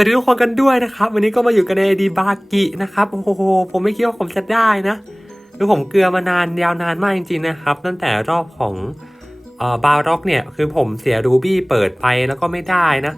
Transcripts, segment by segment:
วัสดีทุกคนกันด้วยนะครับ วันนี้ก็มาอยู่กันในดีบากินะครับโอ้โหผมไม่คิดว่าผมจะได้นะคือผมเกลือมานานยาวนานมากจริงๆนะครับ ตั้งแต่รอบของเอ่อบาร็อกเนี่ยคือผมเสียรูบี้เปิดไปแล้วก็ไม่ได้นะ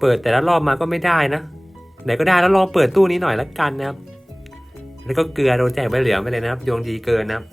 เปิดแต่ละรอบมาก็ไม่ได้นะไหนก็ได้แล้วลองเปิดตู้นี้หน่อยละกันนะครับ แล้วก็เกลือโดนแจกใบเหลืองไปเลยนะครับดวงดีเกินนะครับ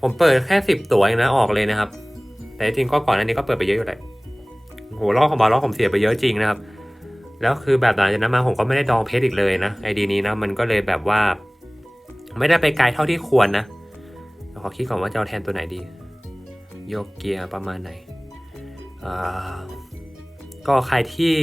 ผมเปิดแค่สิบตัวเองนะออกเลยนะครับ แต่จริงๆก็ก่อนหน้านี้ก็เปิดไปเยอะอยู่เลยโอ้โหรอบของบาร็อกผมเสียไปเยอะจริงนะครับ แล้วคือแบบหลังจากนั้นมาผมก็ไม่ได้ดองเพชรอีกเลยนะไอดีนี้นะมันก็เลยแบบว่า ไม่ได้ไปไกลเท่าที่ควรนะเดี๋ยวขอคิดก่อนว่าจะเอาแทนตัวไหนดี โยกเกียร์ประมาณไหนอ่าก็ใครที่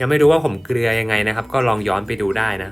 ยังไม่รู้ว่าผมเกลือยังไงนะครับ ก็ลองย้อนไปดูได้นะ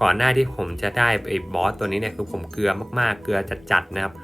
ก่อนหน้าที่ผมจะได้ไอ้บอสตัวนี้เนี่ยคือผมเกลือมากๆ เกลือจัดๆนะครับ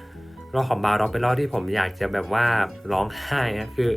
รอบของบาร์ร็อกเป็นรอบที่ผมอยากจะแบบว่าร้องไห้นะคือ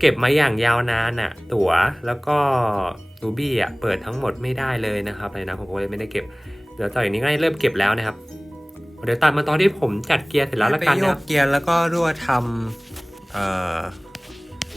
เก็บมาอย่างยาวนานอะตั๋วแล้วก็รูบี้อะเปิดทั้งหมดไม่ได้เลยนะครับในนะผมก็เลยไม่ได้เก็บเดี๋ยวต่อจากนี้ก็เริ่มเก็บแล้วนะครับเดี๋ยวตัดมาตอนที่ผมจัดเกียร์เสร็จแล้วละกันไปโยนะเกียร์แล้วก็รั่วทำเอ่อ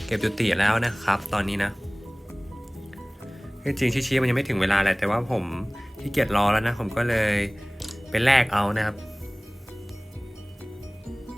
เก็บจุติแล้วนะครับ ตอนนี้นะจริงชี้ๆมันยังไม่ถึงเวลาแหละแต่ว่าผมที่เกียจรอแล้วนะ ผมก็เลยไปแลกเอานะครับ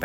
แป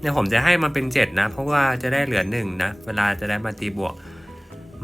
เนี่ยผมจะให้มันเป็นเจ็ดนะ เพราะว่าจะได้เหลือหนึ่งนะ เวลาจะได้มาตีบวก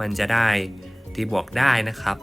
มันจะได้ตีบวกได้นะครับ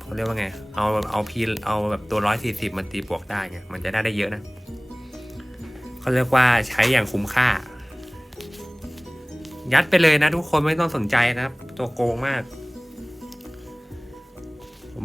เขาเรียกว่าไง เอาเอาพีเอาแบบตัวร้อยสี่สิบมันตีบวกได้ไงมันจะได้ได้เยอะนะเขาเรียกว่าใช้อย่างคุ้มค่า ยัดไปเลยนะทุกคนไม่ต้องสนใจนะครับ ตัวโกงมาก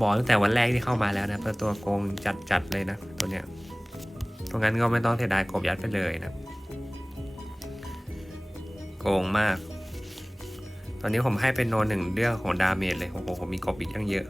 บอกตั้งแต่วันแรกที่เข้ามาแล้วนะเพราะตัวโกงจัดจัดเลยนะตัวเนี้ยตรงนั้นก็ไม่ต้องเสียดายกบยัดไปเลยนะ โกงมาก ตอนนี้ผมให้เป็นโนหนึ่งเรื่องของดาเมจเลย โอ้โห ผมมีกบอีกตั้งเยอะ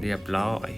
เรียบร้อย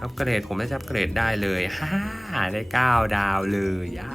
อัปเกรดผมได้อัปเกรดได้เลยฮ่าได้เก้าดาวเลยอะ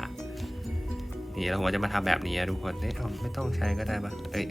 นี่เราจะมาทำแบบนี้ทุกคนเอ้ยไม่ต้องใช้ก็ได้ปะเอ้ย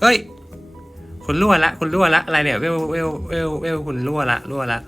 เฮ้ย คุณรั่วละ คุณรั่วละ อะไรเนี่ยเวลเวลเวลเวลคุณรั่วละ รั่วละ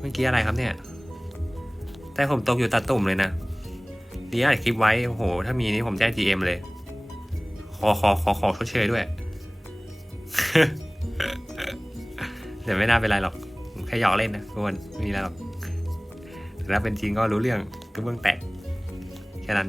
เมื่อกี้อะไรครับเนี่ย แต่ผมตกอยู่ตาตุ่มเลยนะดีอัดคลิปไว้โอ้โห ถ้ามีนี่ผมแจ้ง GM เลย ขอขอขอขอชดเชยด้วย เดี๋ยวไม่น่าเป็นไรหรอก แค่หยอกเล่นนะทุกคนไม่มีอะไรหรอกแต่ถ้าเป็นจริงก็รู้เรื่องก็เบื้องแตกแค่นั้น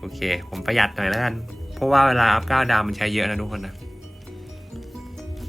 โอเค ผมประหยัดหน่อยแล้วกัน เพราะว่าเวลาอัพเก้าดาวมันใช้เยอะนะทุกคนนะ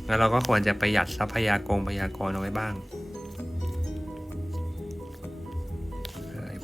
งั้นเราก็ควรจะประหยัดทรัพยากรพยากรเอาไว้บ้าง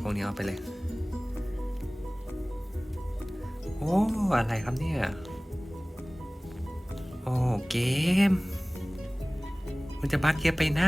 วกนี้เอาไปเลย โอ้ อะไรครับเนี่ย โอ้ เกม มันจะบักเกมไปไหน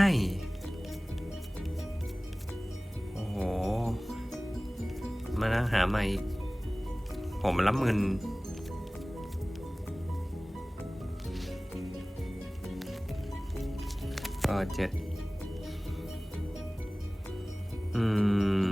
โอ้โห มานั่งหาใหม่ ผมละหมื่นก็เจ็ดอืม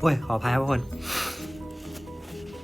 โอ้ย ขออภัยครับทุกคน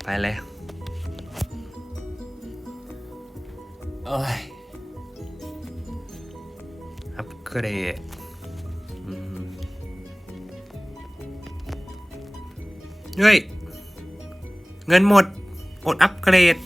ไปเลยโอ้ยอัปเกรดอืมเฮ้ย เงินหมด อดอัปเกรด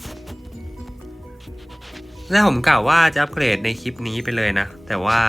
แล้วผมกล่าวว่าจะอัปเกรดในคลิปนี้ไปเลยนะ แต่ว่า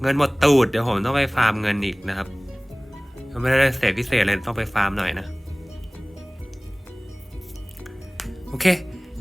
เงินหมดตูด เดี๋ยวผมต้องไปฟาร์มเงินอีกนะครับ ยังไม่ได้เศษพิเศษเลยต้องไปฟาร์มหน่อยนะ โอเค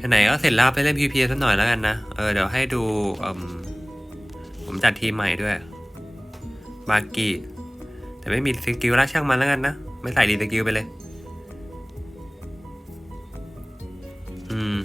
ไหนๆก็เสร็จแล้วไปเล่น PVP สักหน่อยแล้วกันนะ เออเดี๋ยวให้ดูผมจัดทีมใหม่ด้วย บากีแต่ไม่มีสกิลแล้วช่างมันแล้วกันนะ ไม่ใส่ดีสกิลไปเลย อืม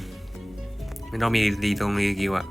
ไม่ต้องมีดีตรงดีสกิลอะ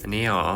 อันนี้หรอ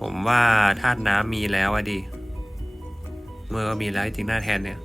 ผมว่าธาตุน้ำมีแล้วอะดิ เมื่อก็มีแล้วจริงหน้าแทนเนี่ย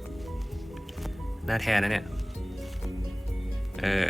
หน้าแทนนะเนี่ย เออ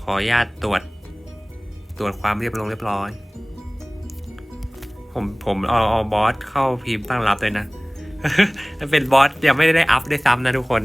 ขออนุญาตตรวจ ตรวจความเรียบร้อยเรียบร้อย ผมผมเอาเอาบอสเข้าพิมพ์ตั้งรับเลยนะมันเป็นบอสยังไม่ได้อัพได้ซ้ำนะทุกคน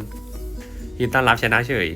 พิมพ์ตั้งรับชนะเฉย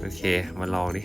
โอเค มาลองดิ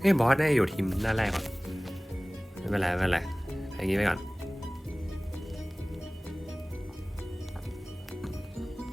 เฮ้ยบอสได้อยู่ทีมหน้าแรกก่อนไม่เป็นไรไม่เป็นไรอย่างนี้ไปก่อน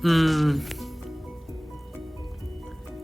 อืม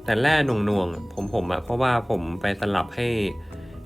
แต่แร่หน่วงๆอะผมผมอะเพราะว่าผมไปสลับให้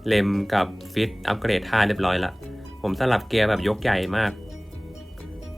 เลมกับฟิตอัปเกรดท่าเรียบร้อยละผมสลับเกียร์แบบยกใหญ่มาก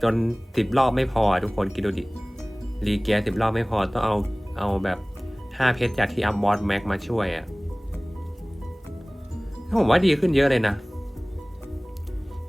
จนสิบรอบไม่พอทุกคนคิดดูดิรีเกียร์สิบรอบไม่พอต้องเอาเอาแบบห้าเพชรจากที่อัพบอสแม็กมาช่วยอะผมว่าดีขึ้นเยอะเลยนะ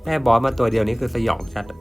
แม่บอสมาตัวเดียวนี้คือสยองชัดอะ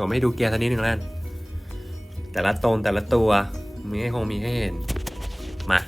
ดี๋ยวผมให้ดูเกียร์สักนิดหนึ่งแล้วกันแต่ละตนแต่ละตัวมีให้คงมีให้เห็น มา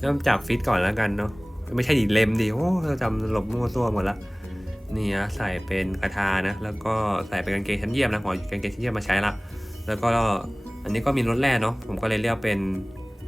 เริ่มจากฟิตก่อนแล้วกันเนาะไม่ใช่ดิเลมดิโอ้เราจำหลบมั่วซั่วหมดละนี่นะใส่เป็นกระทานะ แล้วก็ใส่เป็นกางเกงชั้นเยี่ยมนะผมเอกางเกงชั้นเยี่ยมมาใช้ละแล้วก็อันนี้ก็มีรถแร่เนาะผมก็เลยเรียกเป็น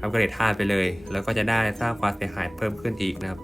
อัปเกรดธาตุไปเลย แล้วก็จะได้สร้างความเสียหายเพิ่มขึ้นอีกนะครับ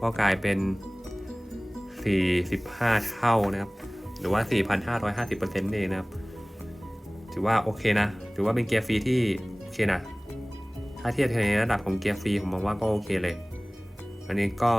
ก็กลายเป็น 45 เท่านะครับ หรือว่า 4,550%เองนะครับ ถือว่าโอเคนะ ถือว่าเป็นเกียร์ฟรีที่โอเคนะ ถ้าเทียบในระดับของเกียร์ฟรีผมมองว่าก็โอเคเลย อันนี้ก็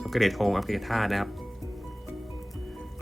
อัปเกรดโฮงอัปเกรดท่านะครับ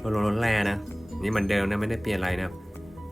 ลดลดลดแร่นะ นี่เหมือนเดิมนะไม่ได้เปลี่ยนอะไรนะครับ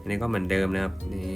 อันนี้ก็เหมือนเดิมนะครับนี่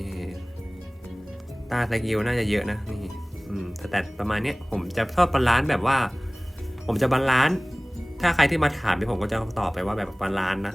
ตาสกิลน่าจะเยอะนะนี่อืมแตทประมาณนี้ผมจะชอบบาลานซ์แบบว่า ผมจะบาลานซ์ถ้าใครที่มาถามเนี่ยผมก็จะตอบไปว่าแบบบาลานซ์นะ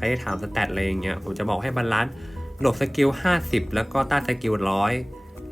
ครที่ถามสแตทอะไรอย่างเงี้ยผมจะบอกให้บาลานซ์หลบสกิล 50 แล้วก็ต้านสกิลร้อย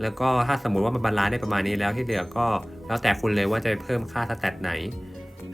แล้วก็ถ้าสมมุติว่ามันบาลานซ์ได้ประมาณนี้แล้วที่เหลือก็แล้วแต่คุณเลยว่าจะไปเพิ่มค่าสแตทไหน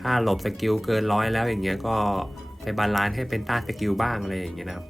ถ้าหลบสกิลเกินร้อยแล้วอย่างเงี้ยก็ไปบาลานซ์ให้เป็นต้านสกิลบ้างอะไรอย่างเงี้ยนะครับ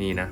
นี่นะ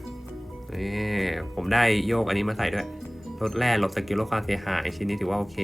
นี่ผมได้โยกอันนี้มาใส่ด้วยลดแร่ลบสกิลลดความเสียหายชิ้นนี้ถือว่าโอเค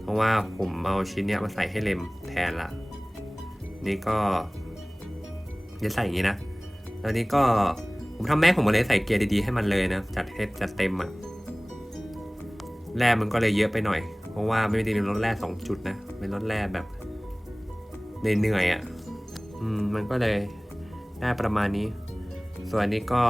เพราะว่าผมเอาชิ้นเนี้ยมาใส่ให้เลมแทนละนี่ก็ จะใส่อย่างนี้นะแล้วนี่ก็ผมทำแม็กผมเลยใส่เกียร์ดีๆให้มันเลยนะ จัดเทสจัดเต็มอะแร่มันก็เลยเยอะไปหน่อย เพราะว่าไม่ได้เป็นรถแร่สองจุดนะ เป็นรถแร่แบบเหนื่อยๆอะอืม มันก็เลยได้ประมาณนี้ ส่วนนี้ก็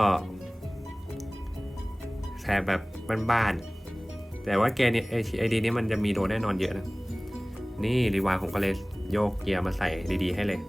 แส่แบบบ้านๆ แต่ว่าเกียร์นี้ไอดีนี้มันจะมีโดนแน่นอนเยอะนะ นี่รีวายผมก็เลยโยกเกียร์มาใส่ดีๆให้เลย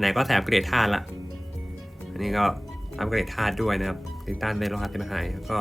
ไหนก็แถมเกรดธาตุละ อันนี้ก็อัปเกรดธาตุด้วยนะครับติดตั้งในโลหะเต็มหายแล้วก็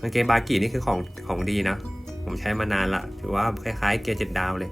กางเกงบากินี่คือของของดีนะ ผมใช้มานานละถือว่าคล้ายๆเกียร์เจ็ดดาวเลย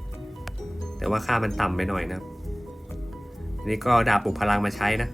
แต่ว่าค่ามันต่ำไปหน่อยนะครับอันนี้ก็ดาบปลุกพลังมาใช้นะ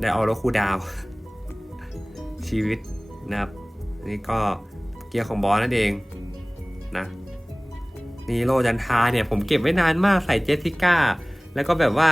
ได้ออโรคูดาว ชีวิตนะครับอันนี้ก็เกียร์ของบอสนั่นเองนะนี่โรจันทาเนี่ยผมเก็บไว้นานมากใส่เจสสิก้า แล้วก็แบบว่า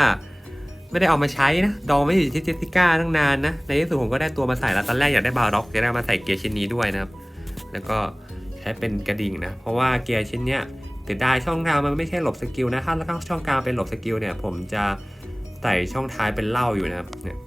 ไม่ได้เอามาใช้นะ ดองไม่อยู่ที่เจสสิก้าตั้งนานนะ ในที่สุดผมก็ได้ตัวมาใส่แล้วตอนแรกอยากได้บาร็อกจะได้มาใส่เกียร์ชิ้นนี้ด้วยนะครับ แล้วก็ใช้เป็นกระดิ่งนะ เพราะว่าเกียร์ชิ้นเนี้ยเสียดาช่องกลางมันไม่ใช่หลบสกิลนะ ถ้าแล้วก็ช่องกลางเป็นหลบสกิลเนี่ย ผมจะใส่ช่องท้ายเป็นเหล้าอยู่นะครับเนี่ย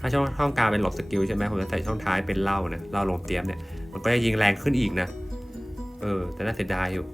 ถ้าช่องช่องกลางเป็นหลบสกิลใช่ไหมผมจะใส่ช่องท้ายเป็นเหล้านะเหล้าลงเตรียมเนี่ยมันก็จะยิงแรงขึ้นอีกนะ เออ แต่น่าเสียดายอยู่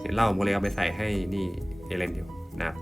เดี๋ยวเล่าผมก็เลยเอาไปใส่ให้นี่เอเลนอยู่นะครับ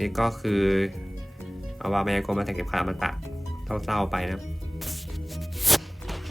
นี่ก็คือเอาวาเมยากมาแต่งเก็บขามาตักเศร้าๆไปนะ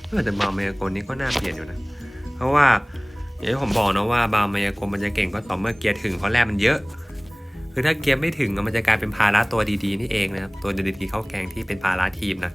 เออแต่บาเมยากลนี้ก็น่าเปลี่ยนอยู่นะ เพราะว่าอย่างที่ผมบอกนะว่าบาเมยากลมันจะเก่งก็ต่อเมื่อเกียร์ถึงเพราะแรกมันเยอะ คือถ้าเกียร์ไม่ถึงมันจะกลายเป็นภาระตัวดีๆนี่เองนะครับตัวดีๆเข้าแกงที่เป็นภาระทีมนะ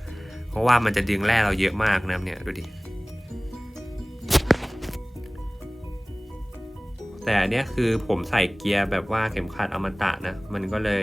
เพราะว่ามันจะดึงแร่เราเยอะมากนะครับเนี่ยดูดิ แต่อันเนี้ยคือผมใส่เกียร์แบบว่าเข็มขัดอมตะนะ มันก็เลย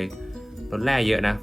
ลดแร่เยอะนะ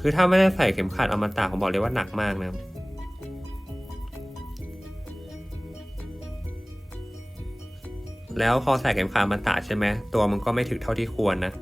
คือถ้าไม่ได้ใส่เข็มขัดอมตะผมบอกเลยว่าหนักมากนะแล้วพอใส่เข็มขัดอมตะใช่ไหมตัวมันก็ไม่ถึงเท่าที่ควรนะ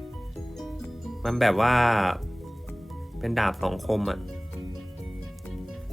มันแบบว่าเป็นดาบสองคมอะ่ะ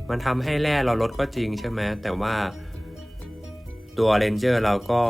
มันทำให้แร่เราลดก็จริงใช่ไหมแต่ว่าตัวเรนเจอร์เราก็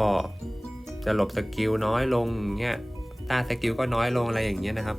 จะหลบสกิลน้อยลงเงี้ยต้านสกิลก็น้อยลงอะไรอย่างเงี้ยนะครับ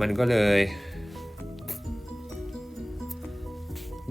มันก็เลย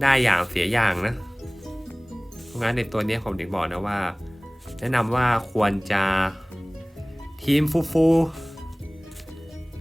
ได้อย่างเสียอย่างนะเพราะงั้นในตัวนี้ผมถึงบอกนะว่า แนะนำว่าควรจะทีมฟูฟู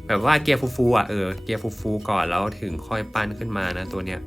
แบบว่าเกียร์ฟูๆอะเออเกียร์ฟูๆก่อนแล้วถึงค่อยปั้นขึ้นมานะตัวเนี้ย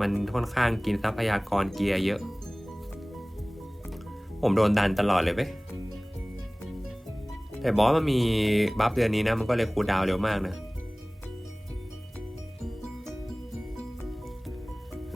มันค่อนข้างกินทรัพยากรเกียร์เยอะ ผมโดนดันตลอดเลยเว้ยแต่บอสมันมีบัฟเดือนนี้นะ มันก็เลยคูลดาวเร็วมากนะ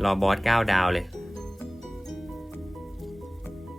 รอบอสเก้าดาวเลย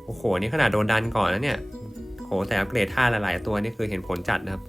โอ้โห นี่ขนาดโดนดันก่อนแล้วเนี่ยโหแต่อัปเกรดท่าหลายๆตัวนี่คือเห็นผลจัดนะครับ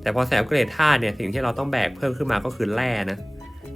แต่พอแสบเกรดท่าเนี่ยสิ่งที่เราต้องแบกเพิ่มขึ้นมาก็คือแร่นะ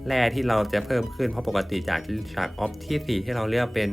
แร่ที่เราจะเพิ่มขึ้นเพราะปกติจากจากออฟที่สี่ที่เราเลือกเป็น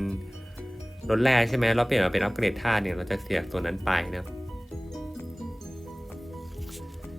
รถแร่ใช่ไหมเราเปลี่ยนมาเป็นอัปเกรดท่าเนี่ยเราจะเสียตัวนั้นไปนะ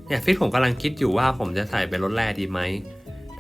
เนี่ยฟิตผมกำลังคิดอยู่ว่าผมจะใส่เป็นรถแร่ดีไหม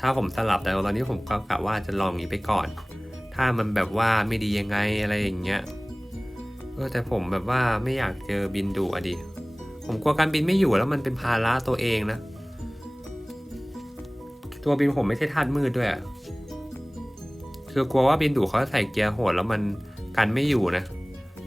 ถ้าผมสลับแต่ตอนนี้ผมก็กะว่าจะลองอย่างนี้ไปก่อน ถ้ามันแบบว่าไม่ดียังไงอะไรอย่างเงี้ยเออแต่ผมแบบว่าไม่อยากเจอบินดุอะดิ ผมกลัวการบินไม่อยู่แล้วมันเป็นภาระตัวเองนะ ตัวบินผมไม่ใช่ธาตุมืดด้วยอะคือกลัวว่าบินดุเขาจะใส่เกียร์โหดแล้วมันกันไม่อยู่นะ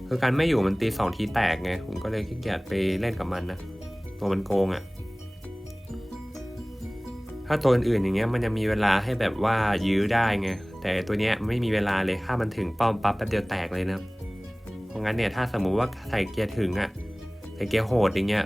คือกันไม่อยู่มันตีสองทีแตกไง ผมก็เลยขี้เกียจไปเล่นกับมันนะ ตัวมันโกงอะถ้าตัวอื่นอย่างเงี้ยมันยังมีเวลาให้แบบว่ายื้อได้ไง แต่ตัวเนี้ยไม่มีเวลาเลย ถ้ามันถึงป้อมปั๊บแป๊บเดียวแตกเลยนะ เพราะงั้นเนี่ยถ้าสมมุติว่าใส่เกียร์ถึงอะ ใส่เกียร์โหดอย่างเงี้ย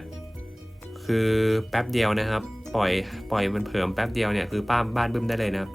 คือแป๊บเดียวนะครับ ปล่อยปล่อยมันเผิมแป๊บเดียวเนี่ยคือป้ามบ้านบึ้มได้เลยนะครับ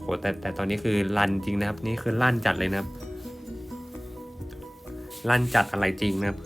โหแต่แต่ตอนนี้คือลันจริงนะครับ นี่คือลั่นจัดเลยนะครับลั่นจัดอะไรจริงนะครับ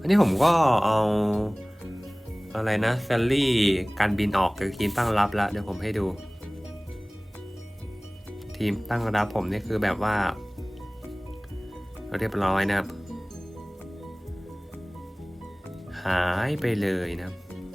อันนี้ผมก็เอาอะไรนะแซลลี่การบินออกกับทีมตั้งรับแล้วเดี๋ยวผมให้ดู ทีมตั้งรับผมนี่คือแบบว่า เรียบร้อยนะครับ หายไปเลยนะ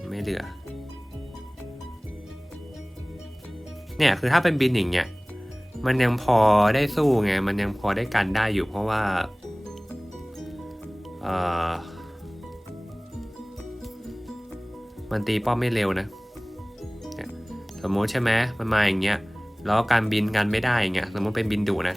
ไม่เหลือ เนี่ยคือถ้าเป็นบินอย่างเงี้ยมันยังพอได้สู้ไง มันยังพอได้กันได้อยู่เพราะว่าเออมันตีป้อมไม่เร็วนะสมมติใช่ไหมมันมาอย่างเงี้ยแล้วการบินกันไม่ได้อย่างเงี้ยสมมติเป็นบินดุนะ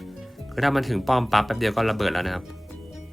คือถ้ามันถึงป้อมปั๊บแป๊บเดียวก็ระเบิดแล้วนะครับ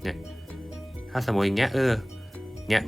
เนี่ยถ้าสมมติอย่างเงี้ยเออเนี่ย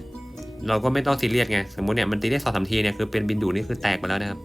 เราก็ไม่ต้องซีเรียสไง สมมติเนี่ยมันตีได้สองสามทีเนี่ยคือเป็นบินดูนี่คือแตกไปแล้วนะครับ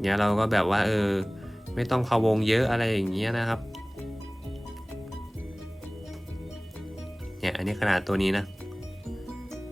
เนี่ยเราก็แบบว่าเออไม่ต้องพะวงเยอะอะไรอย่างเงี้ยนะครับเนี่ยอันนี้ขนาดตัวนี้นะ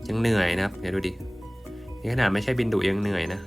ยังเหนื่อยนะครับเดี๋ยวดูดินี่ขนาดไม่ใช่บินดุยังเหนื่อยนะ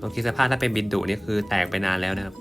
ลองคิดสภาพถ้าเป็นบินดุนี่คือแตกไปนานแล้วนะครับ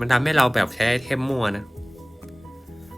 มันทำให้เราแบบใช้เทมมัวนะ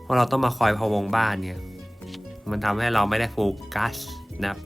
เพราะเราต้องมาคอยพะวงบ้านเนี่ย มันทำให้เราไม่ได้โฟกัสนะครับ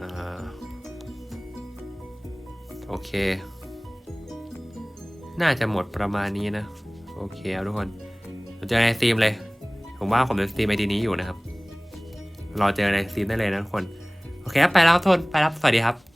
อ่าโอเค น่าจะหมดประมาณนี้นะ โอเคครับทุกคนเราเจอในสตรีมเลย ผมว่าผมจะสตรีมไอดีนี้อยู่นะครับ รอเจอในสตรีมได้เลยนะทุกคน โอเคครับไปแล้วทุกคนไปแล้วสวัสดีครับ